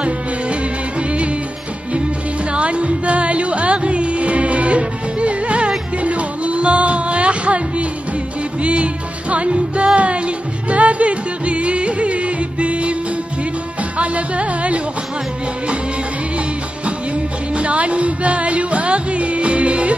حبيبي يمكن عن باله أغيب لكن والله يا حبيبي عن بالي ما بتغيب. يمكن على باله حبيبي يمكن عن باله أغيب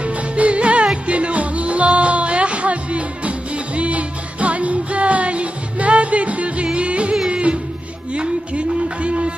لكن والله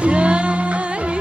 تنساني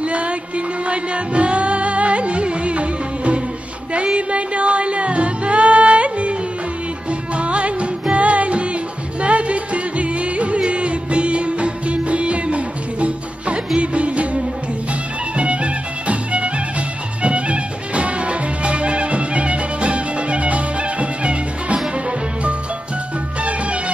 لكن وأنا بالي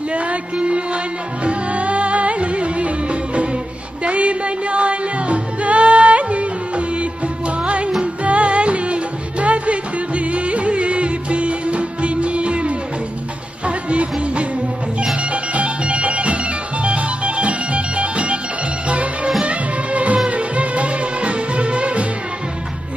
لكن دايما على بالي وعن بالي ما بتغيب يمكن يمكن حبيبي. يمكن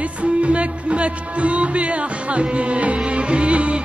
اسمك مكتوب يا حبيبي.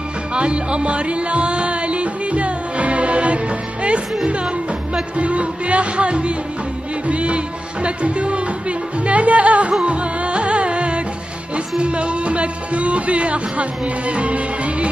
على القمر العالي هناك. اسمه مكتوب يا حبيبي مكتوب ان أنا اهواك اسمه مكتوب يا حبيبي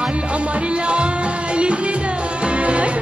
على القمر العالي هناك.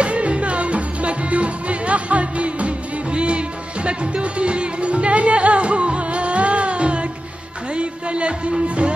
اسمه مكتوب يا حبيبي مكتوب لي ان أنا اهواك خايفة لا تنساني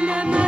لكن